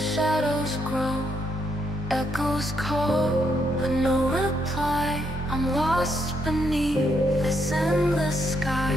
shadows grow Echoes call, but no reply. I'm lost beneath this endless sky.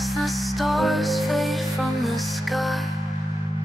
As the stars fade from the sky.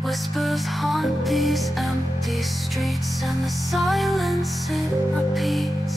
Whispers haunt these empty streets And the silence it repeats.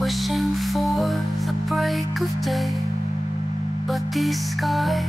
Wishing for the break of day But the sky